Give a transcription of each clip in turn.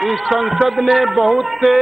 इस संसद ने बहुत से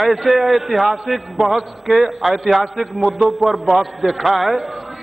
ऐसे ऐतिहासिक बहस के ऐतिहासिक मुद्दों पर बहस देखा है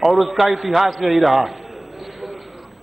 और उसका इतिहास यही रहा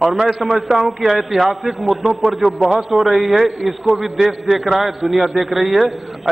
और मैं समझता हूँ कि ऐतिहासिक मुद्दों पर जो बहस हो रही है, इसको भी देश देख रहा है, दुनिया देख रही है।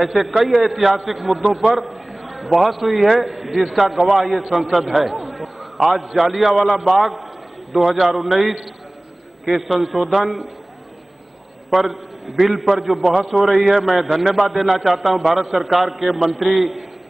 ऐसे कई ऐतिहासिक मुद्दों पर बहस हुई है, जिसका गवाह ये संसद है। आज जालियावाला बाग 2019 के संशोधन पर बिल पर जो बहस हो रही है, मैं धन्यवाद देना चाहता हूँ भारत सरकार के मंत्री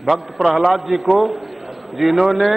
भक्त प्रहलाद जी को, जिन्होंने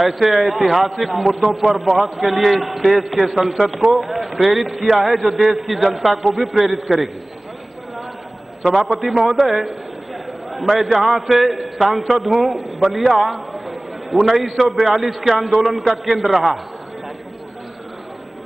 ऐसे ऐतिहासिक मुद्दों पर बहस के लिए देश के संसद को प्रेरित किया है, जो देश की जनता को भी प्रेरित करेगी। सभापति महोदय, मैं जहाँ से सांसद हूँ, बलिया 1942 के आंदोलन का केंद्र रहा। है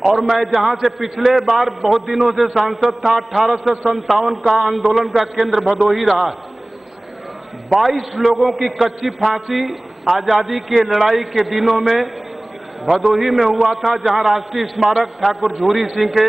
और मैं जहाँ से पिछले बार बहुत दिनों से सांसद था, अठारह का आंदोलन का केंद्र भदोही रहा। है 22 लोगों की कच्ची फांसी, आज़ादी की लड़ाई के दिनों में भदोही में हुआ था, जहाँ राष्ट्रीय स्मारक ठाकुर झूरी सिंह के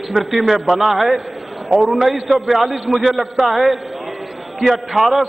स्मृति में बना है। और 1942 मुझे लगता है कि अठारह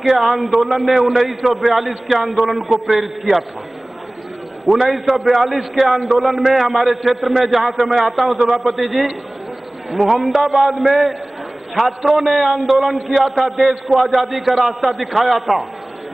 के आंदोलन ने 1942 के आंदोलन को प्रेरित किया था। 1942 के आंदोलन में हमारे क्षेत्र में जहाँ से मैं आता हूँ, सभापति जी, मोहम्मदाबाद में छात्रों ने आंदोलन किया था, देश को आज़ादी का रास्ता दिखाया था।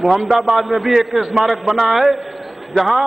मोहम्मदाबाद में भी एक स्मारक बना है, जहाँ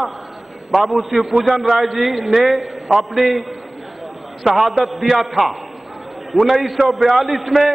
बाबू शिव पूजन राय जी ने अपनी शहादत दिया था। 1942 में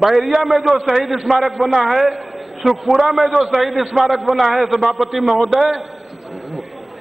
बैरिया में जो शहीद स्मारक बना है सुखपुरा में जो शहीद स्मारक बना है, सभापति महोदय,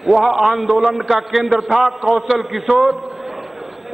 वह आंदोलन का केंद्र था कौशल किशोर।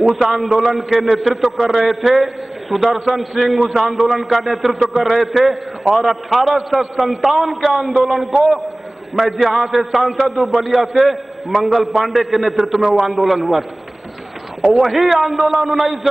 उस आंदोलन के नेतृत्व कर रहे थे सुदर्शन सिंह, उस आंदोलन का नेतृत्व कर रहे थे और अठारह के आंदोलन को मैं जहाँ से सांसद हूँ, बलिया से मंगल पांडे के नेतृत्व में वो आंदोलन हुआ था। और वही आंदोलन उन्नीस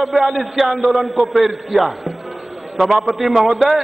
के आंदोलन को प्रेरित किया। सभापति महोदय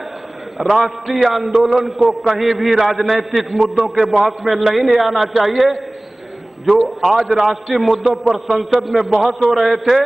राष्ट्रीय आंदोलन को कहीं भी राजनीतिक मुद्दों के बहस में नहीं ले आना चाहिए। जो आज राष्ट्रीय मुद्दों पर संसद में बहस हो रहे थे,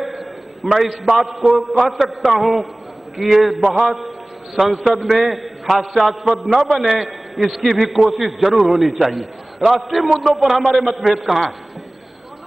मैं इस बात को कह सकता हूँ कि ये बहस संसद में हास्यास्पद न बने, इसकी भी कोशिश ज़रूर होनी चाहिए। राष्ट्रीय मुद्दों पर हमारे मतभेद कहाँ है?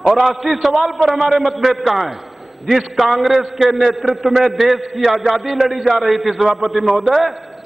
और राष्ट्रीय सवाल पर हमारे मतभेद कहाँ है? जिस कांग्रेस के नेतृत्व में देश की आज़ादी लड़ी जा रही थी, सभापति महोदय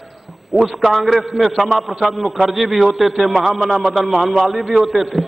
उस कांग्रेस में श्यामा प्रसाद मुखर्जी भी होते थे, महामना मदन मोहनवाली भी होते थे,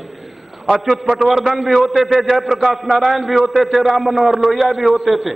अच्युत पटवर्धन भी होते थे, जयप्रकाश नारायण भी होते थे, राम मनोहर लोहिया भी होते थे।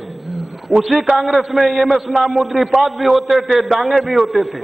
उसी कांग्रेस में एम एस नामुद्रीपाद भी होते थे डांगे भी होते थे।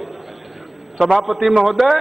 सभापति महोदय,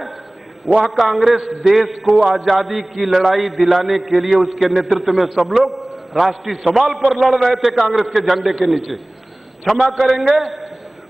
वह कांग्रेस देश को आज़ादी की लड़ाई दिलाने के लिए उसके नेतृत्व में सब लोग राष्ट्रीय सवाल पर लड़ रहे थे कांग्रेस के झंडे के नीचे। क्षमा करेंगे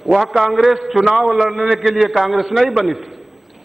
वह कांग्रेस चुनाव लड़ने के लिए कांग्रेस नहीं बनी थी।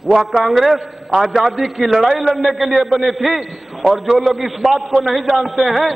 वह कांग्रेस आज़ादी की लड़ाई लड़ने के लिए बनी थी और जो लोग इस बात को नहीं जानते हैं,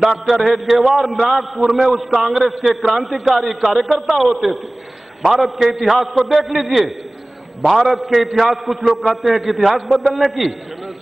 डॉक्टर हेडगेवार नागपुर में उस कांग्रेस के क्रांतिकारी कार्यकर्ता होते थे। भारत के इतिहास को देख लीजिए। भारत के इतिहास कुछ लोग कहते हैं कि इतिहास बदलने की।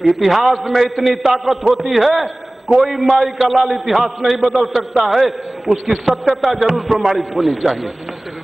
इतिहास में इतनी ताकत होती है कोई माई का लाल इतिहास नहीं बदल सकता है, उसकी सत्यता ज़रूर प्रमाणित होनी चाहिए।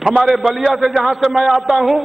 हमारे बलिया से जहाँ से मैं आता हूँ,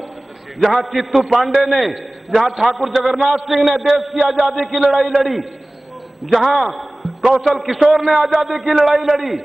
जहाँ चित्तू पांडे ने, जहाँ ठाकुर जगन्नाथ सिंह ने देश की आज़ादी की लड़ाई लड़ी, जहाँ कौशल किशोर ने आज़ादी की लड़ाई लड़ी,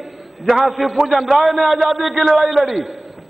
जहाँ शिवपूजन राय ने आज़ादी की लड़ाई लड़ी,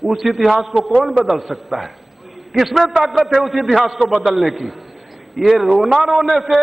उस इतिहास को कौन बदल सकता है? किसमें ताकत है उस इतिहास को बदलने की? ये रोना रोने से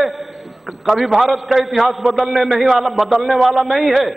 कभी भारत का इतिहास बदलने नहीं वाला, बदलने वाला नहीं है।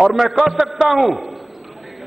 और मैं कह सकता हूँ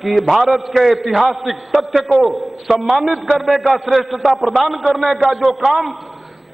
कि भारत के ऐतिहासिक तथ्य को सम्मानित करने का, श्रेष्ठता प्रदान करने का जो काम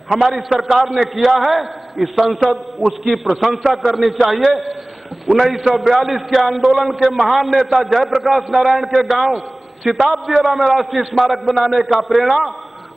हमारी सरकार ने किया है, इस संसद, उसकी प्रशंसा करनी चाहिए। 1942 के आंदोलन के महान नेता जयप्रकाश नारायण के गाँव सिताब में राष्ट्रीय स्मारक बनाने का प्रेरणा,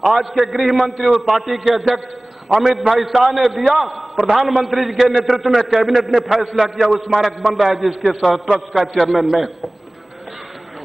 आज के गृह मंत्री और पार्टी के अध्यक्ष अमित भाई शाह ने दिया। प्रधानमंत्री जी के नेतृत्व में कैबिनेट ने फैसला किया उस स्मारक बन रहा है जिसके ट्रस्ट का चेयरमैन मैं।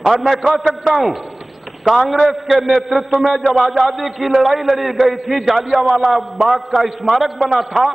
और मैं कह सकता हूँ, कांग्रेस के नेतृत्व में जब आज़ादी की लड़ाई लड़ी गई थी, जालियावाला बाग का स्मारक बना था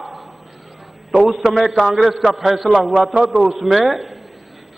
तो उस समय कांग्रेस का फैसला हुआ था तो उसमें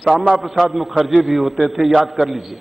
श्यामा प्रसाद मुखर्जी भी होते थे। याद कर लीजिए।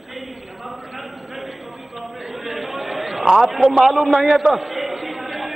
आपको मालूम नहीं है तो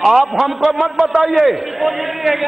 आप हमको मत बताइए।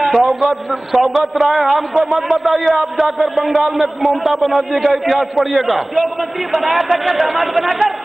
सौगत सौगत राय हमको मत बताइए। आप जाकर बंगाल में ममता बनर्जी का इतिहास पढ़िएगा। मंत्री बनाया था क्या? दामाद बनाकर?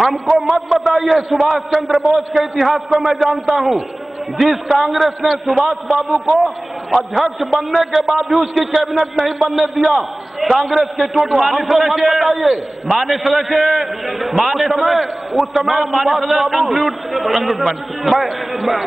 हमको मत बताइए सुभाष चंद्र बोस के इतिहास को मैं जानता हूँ। जिस कांग्रेस ने सुभाष बाबू को अध्यक्ष बनने के बाद भी उसकी कैबिनेट नहीं बनने दिया। कांग्रेस के टूट मान्य सदस्य मान्य सदस्य मान्य समय उस समय मान्य सदस्य कंक्लूड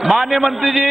मान्य मंत्री जी।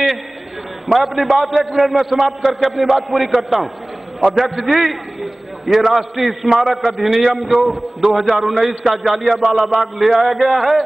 मैं अपनी बात एक मिनट में समाप्त करके अपनी बात पूरी करता हूँ। अध्यक्ष जी ये राष्ट्रीय स्मारक अधिनियम जो 2019 का जालियावाला बाग ले आया गया है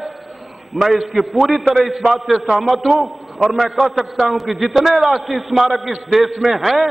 मैं इसकी पूरी तरह इस बात से सहमत हूँ और मैं कह सकता हूँ कि जितने राष्ट्रीय स्मारक इस देश में हैं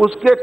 उसके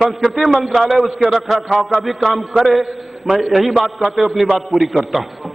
संस्कृति मंत्रालय उसके रख रखाव का भी काम करे, मैं यही बात कहते हुए अपनी बात पूरी करता हूँ।